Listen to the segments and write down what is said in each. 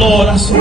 Lord, I said,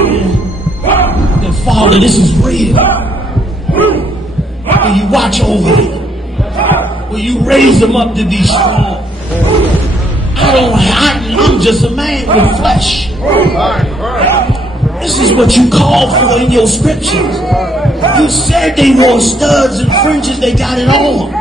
that Father, this is real. Will you watch over them? Will you raise them up to be strong? I don't, I, I'm just a man with flesh. This is what you call for in your scriptures. You said they wore studs and fringes, they got it on.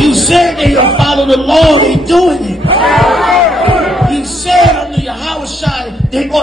You said they will follow the Lord, they doing it.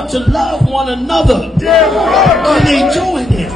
Ought to love one another. And they doing it.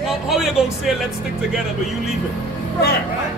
How, are you gonna say let's stick together, but you leave it? Right. right.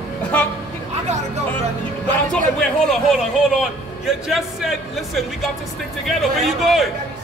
I gotta go, brother. You But I'm talking. Wait, hold on, hold on, hold on. You just said, listen, we got to stick together. Where you going?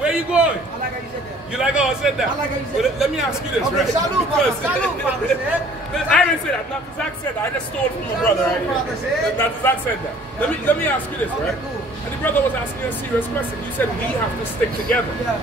Like how you. Where you going? I like how you said that. You like how I said that? I like how you said Well, that. Let me ask you this, Okay, right? salute, brother. Salute, brother, said. I didn't say that. Not Zach said that. I just stole from your brother right brother, here. said. Not Zach said that. Let me let me ask you this, Okay, right? cool. And the brother was asking a serious question. You said we have to stick together. Yes.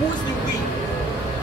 Who's the we?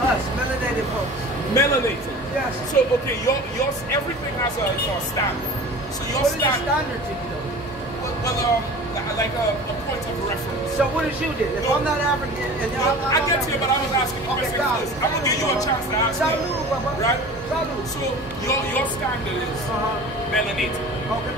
Us, melanated folks. Melanated. Yes. So okay, your yours everything has a, standard. So your What is the standard, standard to you, though? well, well um, like a, a point of reference. So what is you then? If No. I'm not African and No, I'm not I get to you, but I was asking you Okay, questions got it. first. I'm gonna give you a chance to ask Salute, me. brother. Right? Salute. So your your standard is Uh-huh. melanated. Okay.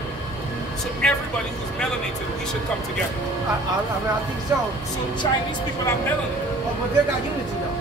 So everybody who's melanated, we should come together. I, I, I, mean, I think so. So Chinese people are melanin. Oh, but they got unity, though.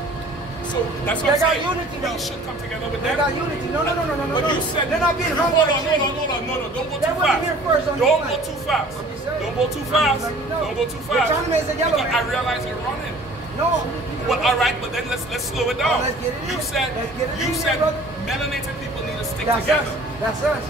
So that's They what I'm got saying. unity, we though. should come together with They them. got unity. No, no, no, no, no, no. But no. you said They're not being hold humble. on, hold on, hold on, no, no, don't go too fast. here first on Don't go too fast. I'm. Don't go too I'm fast. letting you know. Don't go too fast. Because man. I realize you're running. No. Well, all right, but then let's let's slow it down. Let's get it you said Let's get it you said melanated people need to stick That's together. us. That's us.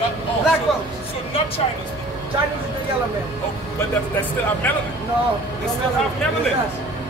Not, oh, Black so, folks. So not Chinese people. Chinese is the yellow man. Oh, but they, they still have melanin. No. They no still have melanin.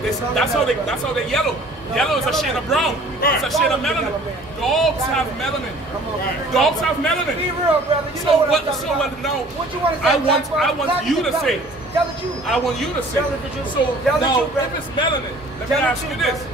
They- that's how they. That's how they yellow. No, yellow is a shade of brown. It's a shade of melanin. Dogs have melanin. Right. Dogs have melanin. Be real, brother. You So know what, what- I'm talking so about. what now? What you want to say? I want- I want you to say it. it. Tell the truth. I want you to say. Tell the truth. So Tell the now, truth, if it's melanin, let Tell me ask you this: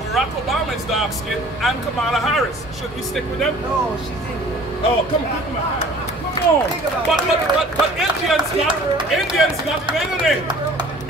Barack Obama is dark skinned and Kamala Harris. Should we stick with them? No, she's Indian. Oh, come on, come on. Come on. But, but, but, but Indians got, Indians got melanin.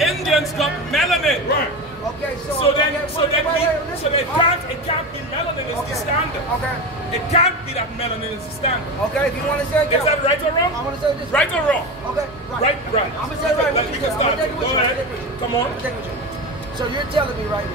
Indians got melanin. Right. Okay, so So then, okay, so wait, then, wait, we, wait, so then, they All right. can't, it can't be melanin is Okay. the standard. Okay. It can't be that melanin is the standard. Okay, if you want to say it, Is that right or wrong? I'm gonna say this. Right or wrong? Okay, right. Right, right. I'm gonna say it right. Let- you can start. gonna take it with Go. Ahead. gonna take it with you. Come on. I'm gonna take it with you. So you're telling me right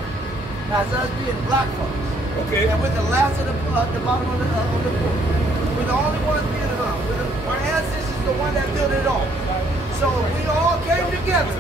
now, as us being black folks, Okay. and with the last of the, uh, the bottom of the, uh, of the poor, we're the only ones being around. We're the, our ancestors the one that built it all. So we all came together.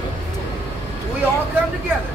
We all come together,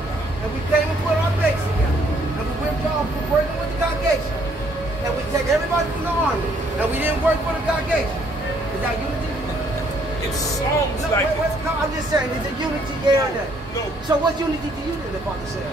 and we came and put our base together, and we went off for working with the congregation, and we take everybody from the army, and we didn't work for the congregation. Is that unity? It sounds No, like wait, wait, no, I'm just saying, is it unity, yeah or nay? No. So what's unity to you I'm to say?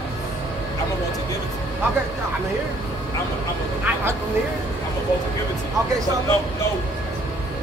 I'm about to give it to you. Okay, no, I'm here. I'm, a, I'm, a, I, I'm here. I'm about to give it to you. Okay, so- But no, no.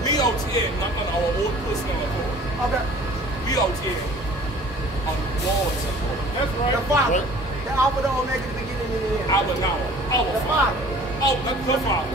We out here not on our own personal accord. Okay. We out here on God's accord. That's The Father, the Alpha, the Omega, the beginning and the end. Our now, our The Father. Father. Oh, not the Father.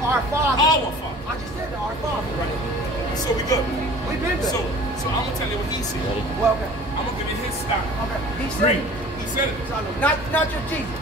Our Father. Our Father. I just said that, our Father. Right. So we good. We've been good. So, so I'm gonna tell you what he said. well, okay. I'm gonna give you his style. Okay. He said Read. it. He said it. Not, not your Jesus.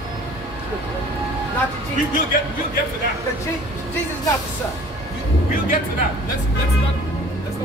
Not your Jesus. we'll get, we'll get to that. The Je- Jesus is not the Son. We, we'll get to that. Let's, let's not,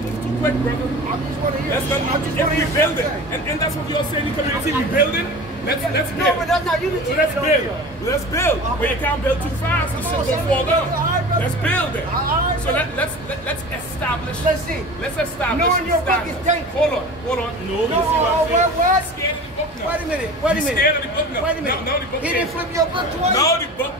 move too quick, brother. I just want to hear. Let's not, I just want to hear build it, and, and that's what you're saying in community, we building. Let's, let's build. No, but that's not unity. So let's build. feel. Let's build. But you can't build too fast. The shit will fall down. All right, brother. Let's build it. Right, So let, let's let, let's establish. Let's see. Let's establish. Knowing the your standard. is dangerous. Hold on, hold on. No, you No, see what I'm saying? what? Scared of the book now. Wait a minute. Wait a minute. scared of the book now. Wait a minute. No, no, the book He didn't flip your book twice. No, the book I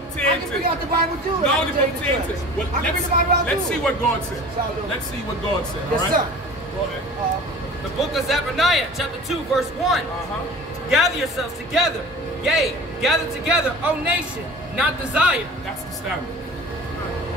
can tainted. bring out the Bible too. No, I the can book tell you the tainted. truth. Well, I can bring let's, the Bible out let's see what God said. Let's see what God said. Yes, all sir. Go ahead. Uh, The book of Zephaniah, chapter 2, verse 1. Uh-huh. Gather yourselves together. Yea, gather together, O nation, not desire. That's the standard.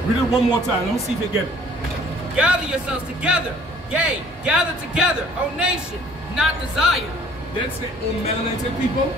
Read it one more time. Let me see if you get it. Gather yourselves together. Yea, gather together, O nation, not desire. Then say, oh, melanated people.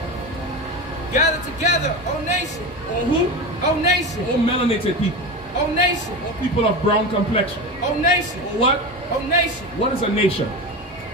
gather together, O nation, Oh who? O nation, Oh melanated people. O nation, people of brown complexion. O nation, what? O nation. What is a nation?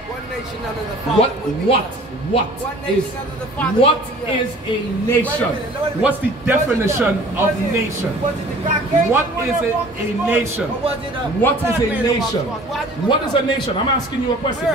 One nation under the Father. What what us. what One is nation under the Father what will be us. is a nation? minute, wait a minute. What's the definition of nation? Was it the Caucasian What one is that it walked this a nation? Or was it a What is a man that walked nation? this walk? Why did you What know? is a nation? I'm asking you a question.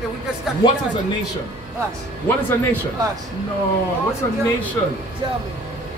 We're a nation. We just stuck What a nation? Us. What is a nation? Us. No, what's a nation? Tell me.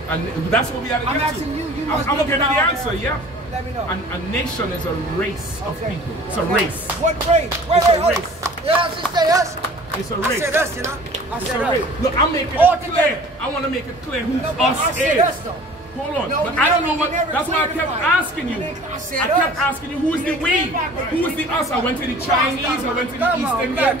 And that's what we gotta I'm asking you. You I'm, must I'm gonna be give you the answer. Yeah. Let me know. And a nation is a race of Okay. people. It's a race. What race? Wait, It's wait, a race. Yeah, I should say us. It's a race. I said us, you know. I It's said us. race. Look, I'm making All it together. clear. I want to make it clear who No, I us said is. us, though. Hold on, No, but I don't know what. That's why I kept asking you. I said I kept us. asking you who's the we, who's the us. I went to the Chinese. I went to the Come East on, Indian. black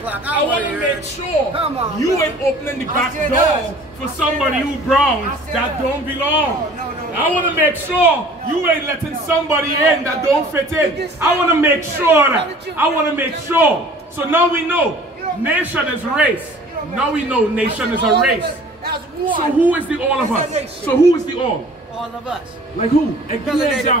clock. I I want wanna make sure on, you ain't opening the back door us. for somebody who brown that us. don't belong. No, no, I want to make sure you ain't letting somebody in that don't fit in. I want to make sure that. I want to make sure. So now we know nation is race. Now we know nation is a race. So who is the all of us? So who is the all? All of us. Like who? An Melanated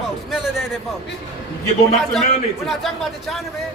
folks. Melanated folks. You go back to talking- We're not talking about the China man.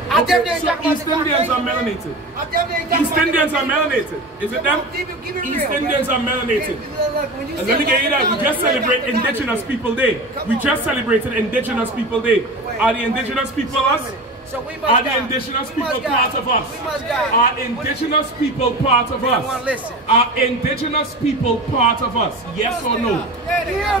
I Okay, definitely so East Indians are melanated. I definitely ain't East Indians are melanated. Is it them? on, keep it- East Indians are melanated. Keep- look, look, when you And let me get you that. We just celebrate Indigenous. People Day. We just celebrated Indigenous People Day. Are the Indigenous people us? So we must Are the indigenous We people must guide. part of us? We must guide. Are indigenous people part of us? Are indigenous people part of us? Yes or no? Yeah,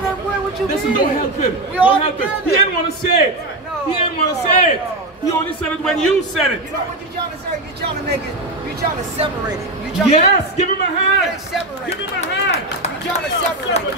then what would you Listen, mean? don't help him. We Don't help him. He didn't want to say it. No, He didn't want to no, say it. no, He only said it when you said it. You know what you're trying to say? You're trying to make it. You're trying to separate it. You're trying Yes, give him a hand. Give him a hand. Trying to separate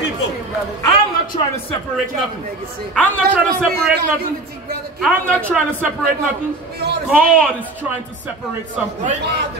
People. I'm not trying to separate nothing. I'm not trying to separate nothing. I'm not trying to separate nothing. God is trying to separate something.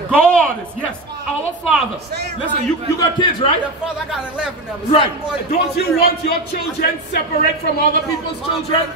God is, yes, our Father. Listen, you, you got kids, right? Father, got 11 of them. Right. Don't you want your children separate from other people's children?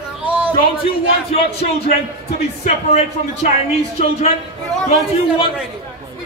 Don't you want your children to be separate from the Chinese children? Don't you want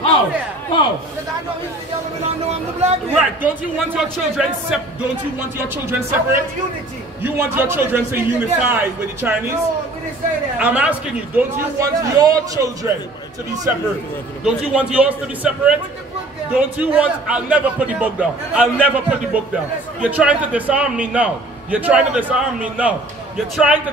How? that. How? Because I know he's the yellow and I know I'm the black man. Right, don't you want your children stay sep don't you want your children separate? unity. You want your children to unify with the Chinese? No, we didn't say that. I'm asking you, don't you want your children to be separate? Don't you want yours to be separate? Put the book down. Don't you want? I'll never put the book down. I'll never put the book down. You're trying to disarm me now. You're trying to disarm me now. You're trying to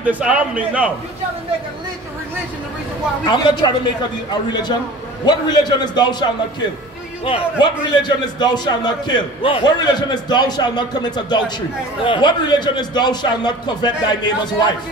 disarm me now. You're trying to make a religion, religion the reason why we I'm can't trying to make a, a religion. What religion is thou shalt not kill? That. What religion is thou shalt not kill? What religion is thou shalt not commit adultery? What religion is thou shalt not covet thy neighbor's wife?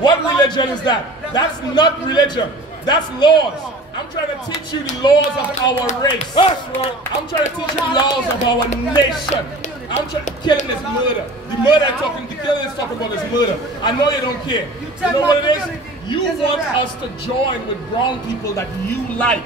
What religion is that? That's not religion. That's laws. I'm trying to teach you the laws of our race. I'm trying to teach you the laws of our nation. I'm trying to killing is murder. The murder I'm talking, the killing is talking about is murder. I know you don't care. You know what it is? You want us to join with brown people that you like.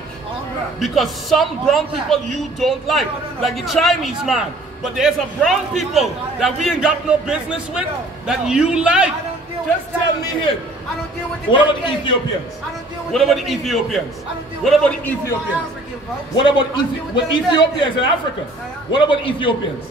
Because some brown people you don't like. Like a Chinese man. But there's a brown people that we ain't got no business with that you like. Just tell me here. I don't deal with What about the Ethiopians? I don't deal with What about the Ethiopians? I don't deal What about the Ethiopians? What about I deal Ethi- with Ethiopians in Africa? What about Ethiopians?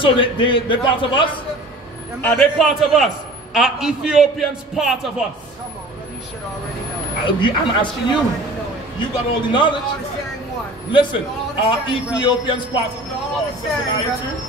So they, they, they're part of us? Are they part of us? Are Ethiopians part of us? Come on, you should already know. Uh, I'm asking you. You got all the All the knowledge. Listen, are. Ethiopians part of All the same, brother.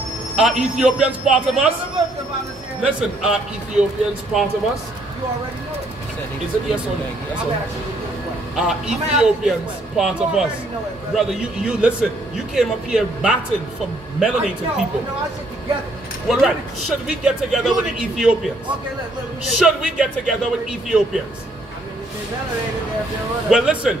Are Ethiopians part of us? know the book about the same. Listen, are Ethiopians part of us? You already know it. Is it yes or no? Yes or no? asking you this. Are Ethiopians part of us? it, brother. You, you listen, you came up here batting for melanated no, people. No, I said together. Well, right, should we get together with the Ethiopians? Okay, look, look. we get- Should we get together with Ethiopians? I mean, if they melanated there, if they're whatever. Well, listen,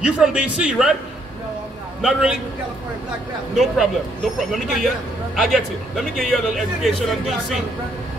you from DC, right? No, I'm not. Not really? California, Black Panther. No problem, no problem. Let me give you, I get it. Let me give you a little education on DC.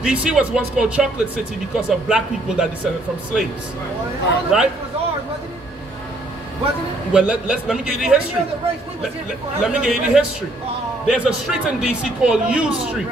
DC was once called Chocolate City because of black people that descended from slaves. Well, all of Right? was ours, wasn't it? Wasn't it? Well, let, let's, let me give you the history. any other race, we was Let, let- let me give you the history. Oh. There's a street in DC called U oh, Street.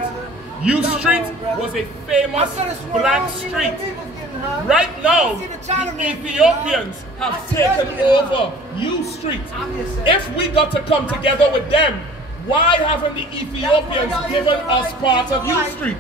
U Come Street on, was a famous could have sworn black street. people was getting hung. Right now, the Ethiopians have taken over U Street. I'm just saying. If we got to come together with them, why haven't the Ethiopians given us part of U Street?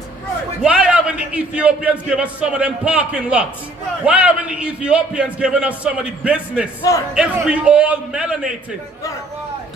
Why haven't the Ethiopians given us some of them parking lots? Why haven't the Ethiopians given us some of the business if we all melanated?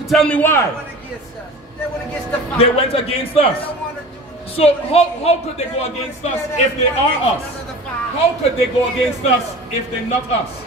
Tell me why. us. They went against the They went against us. They don't want to do So how, how could they go against us if they are us? How could they go against us if they're not us?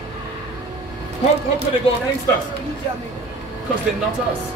How, how could they go against us? You tell me. Because they're not us.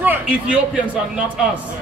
Right. Ethiopians are not us.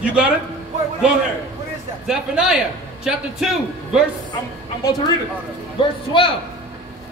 You got it? What, what Go ahead. that? What is that? Zephaniah chapter 2, verse, I'm, I'm about to read it. verse 12.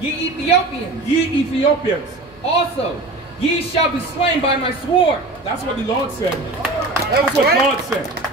Ye Ethiopians, Ye Ethiopians. also, ye shall be slain by my sword. That's what the Lord said. That's what God said.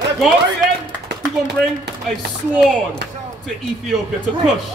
God said He's going to bring a sword to Ethiopia, to Cush.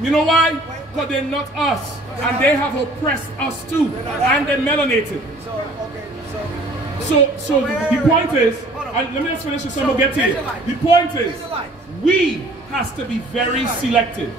You know why? Because they're not us. And they have oppressed us too. And they're melanated. So, so. The point is, and let me just finish this and get to it. The point is, we has to be very selective.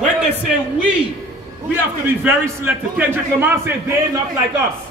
When they say we, we have to be very selective. Kendrick Lamar said they're not like us.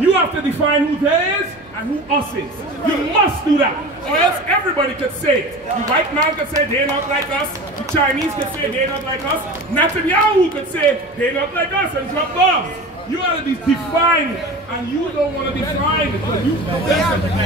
You have to define who they is and who us is. You must do that. Or else everybody could say it. The white man could say they're not like us. The Chinese could say they're not like us. Netanyahu could say they're not like us and drop bombs. You ought to be defined, and you don't want to define it. You,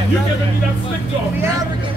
you're giving me that slick talk.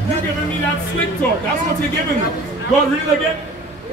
You're giving me that slick talk. That's what you're giving me. Go read again.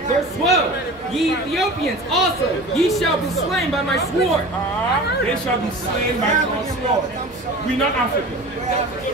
Verse 12. Ye Ethiopians also, ye shall be slain by my sword. Uh-huh. They shall be slain by our sword. We're not African.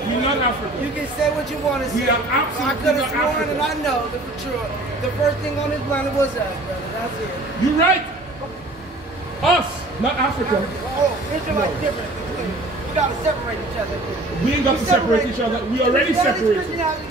We're not African. You can say what you want to say. We are absolutely I could have not sworn and I know that for sure. The first thing on this planet was us, brother. That's it. You're right. Us, not Africa. Oh, Israelites different. We gotta separate each other. We ain't got to separate each other. We already separated.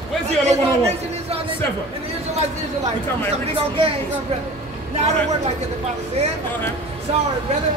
Where's the other one I want? Seven. And the Israelites, the Israelites. We talking about Some big old gang, brother. Now, I don't work like that, the Father said. Okay. Sorry, brother.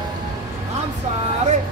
I'm sorry.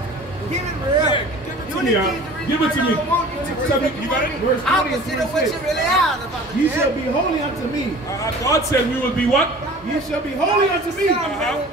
Give it real. Yeah, give it to me, the uh, keys to read give it to me. I don't want you to Tell me, you got it? Verse I'll 20 and consider what 26. you really are, the Father Ye said. shall be holy unto me. Uh, God said we will be what? You shall be holy unto me. Uh-huh.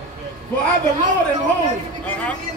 For I, the Lord, am holy,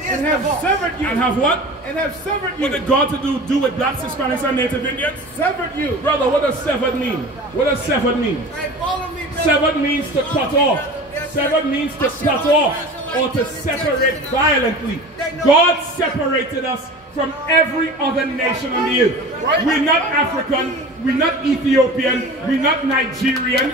and have severed you, And have what? and have severed you. What you, did God to do do with blacks, Hispanics, and Native Indians? severed you. Brother, what does severed mean? What does severed mean? Hey, follow me. Severed means to cut off. Severed means to cut off or to separate violently. God separated us from every other nation on the earth. We're not African, we're not Ethiopian, we're not Nigerian,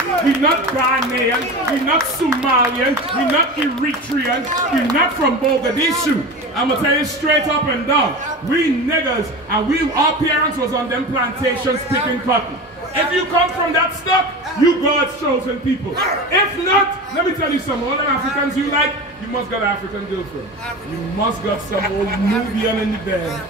we're not Ghanaian, we're not Somalian, we're not Eritrean, we're not from Mogadishu. I'm gonna tell you straight up and down. We niggers and we our parents was on them plantations picking cotton. If you come from that stock, you God's chosen people. If not, let me tell you something. All the Africans you like, you must got an African girlfriend. You must got some old Nubian in the bed.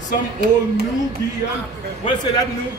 Some old Nubian. What say that new?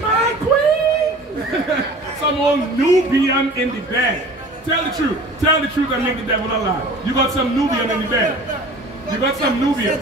My queen! some old Nubian in the bed. Tell the truth. Tell the truth and make the devil a lie. You got some Nubian in the bed. You got some Nubian.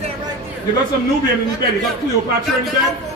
You got some Nubian in the bed. You got Cleopatra in the bed.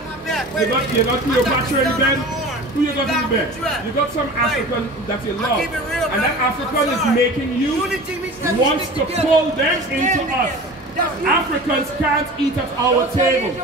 You got, you got Cleopatra in the bed. Who you got in bed? You got some African that you love. real, And that. African is making you, Unity means that we wants to pull them into us. together. That's you. Africans can't eat at our table.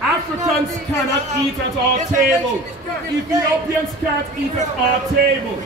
Africans cannot eat at our table. Ethiopians can't eat at our table.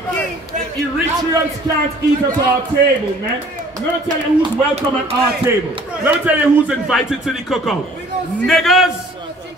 Eritreans can't eat at our table, man. Let me tell you who's welcome at our table. Let me tell you who's invited to the cookout. Niggas,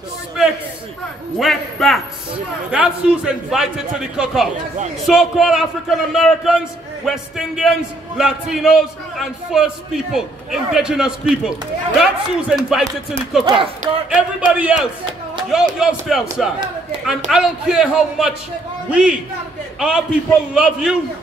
sticks, wetbacks. That's who's invited to the cookout. So-called African Americans, West Indians, Latinos, and First People, indigenous people. That's who's invited to the cookout. Everybody else, yo, yo, stay outside. And I don't care how much we, our people, love you.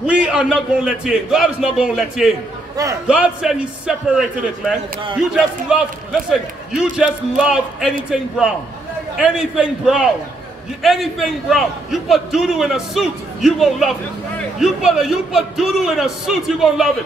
We are not going to let you in. God is not going to let you in. God said He separated it, man. You just love, listen, you just love anything brown. Anything brown. You, anything brown. You put doodoo in a suit, you gonna love it. You put a, you put doodoo in a suit, you gonna love it.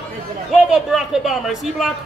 What about Barack Obama? Is he black?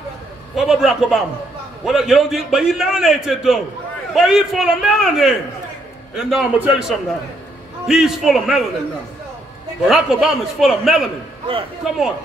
What about Barack Obama? What, you don't think, but he melanated though. But he full of melanin. And now I'm gonna tell you something now. He's full of melanin now. Barack Obama is full of melanin. Come on.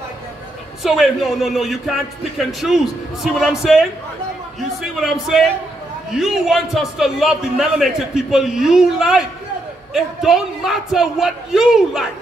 So wait, no, no, no, you can't pick and choose. See what I'm saying? You see what I'm saying? You want us to love the melanated people you like. It don't matter what you like.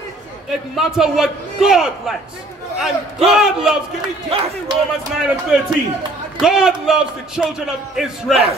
It matter what God likes. And God loves, give me, give me Romans 9 and 13. God loves the children of Israel.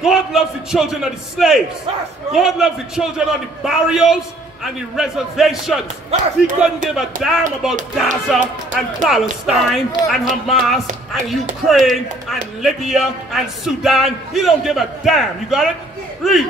God loves the children of the slaves. God loves the children of the barrios and the reservations. He couldn't give a damn about Gaza and Palestine and Hamas and Ukraine and Libya and Sudan. He don't give a damn. You got it? Read.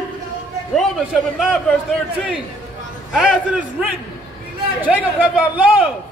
Romans chapter 9, verse 13. As it is written, Jacob have I loved,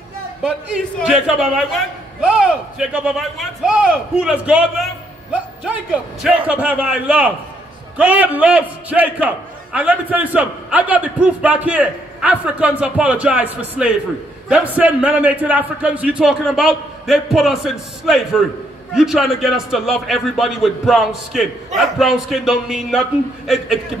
but Esau. Jacob have I what? Love. Jacob have I what? Love. Who does God love? Lo- Jacob. Jacob have I loved. God loves Jacob. And let me tell you something. I got the proof back here. Africans apologize for slavery. Them same melanated Africans you talking about, they put us in slavery. You trying to get us to love everybody with brown skin. That brown skin don't mean nothing. It, it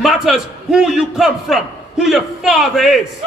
matters who you come from, who your father is.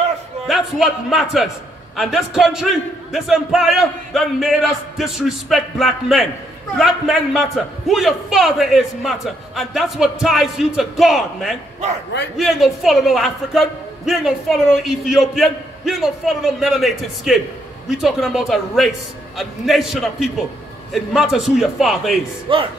That's what matters. And this country, this empire, done made us disrespect black men. Black men matter. Who your father is matter. And that's what ties you to God, man. Right, right. We ain't gonna follow no African. We ain't gonna follow no Ethiopian. We ain't gonna follow no melanated skin. We talking about a race, a nation of people. It matters who your father is. Right.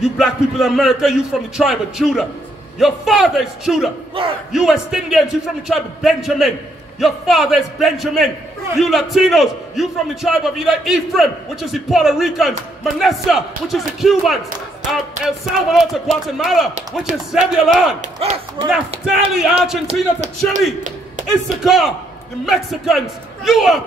You black people in America, you from the tribe of Judah. Your father is Judah. Right. You West Indians, you from the tribe of Benjamin. Your father is Benjamin. You Latinos, you from the tribe of either Ephraim, which is the Puerto Ricans, Manasseh, which is the Cubans, uh, El Salvador to Guatemala, which is Zebulon, right. Naphtali, Argentina to Chile, Issachar, the Mexicans. You are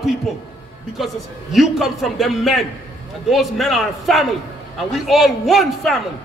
people because you come from them men, and those men are a family, and we all one family.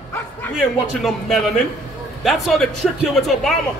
We ain't watching no melanin. That's how they trick you with Obama.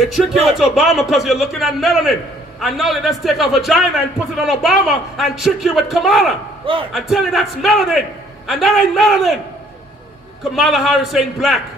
They trick you with Obama because you're looking at melanin. And now they just take a vagina and put it on Obama and trick you with Kamala. Right. And tell you that's melanin. And that ain't melanin. Kamala Harris ain't black.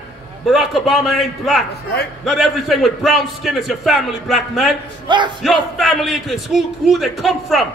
Barack Obama ain't black. right. Not everything with brown skin is your family, black man. That's Your family is who, who they come from,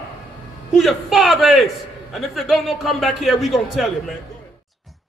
who your father is. And if you don't know, come back here. We gonna tell you, man.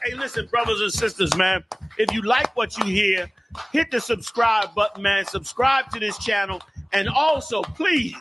Hey, listen, brothers and sisters, man. If you like what you hear, hit the subscribe button, man. Subscribe to this channel. And also, please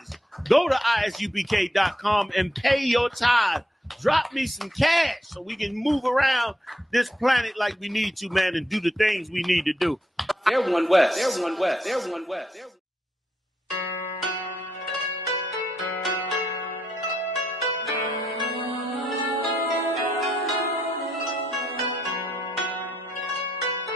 go to isupk.com and pay your tithe. Drop me some cash so we can move around this planet like we need to, man, and do the things we need to do. They're one west. They're one west. They're one west. They're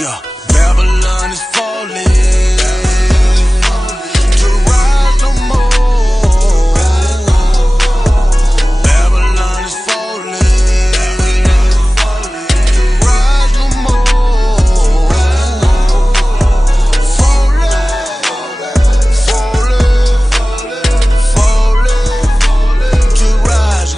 Yeah, Babylon is falling.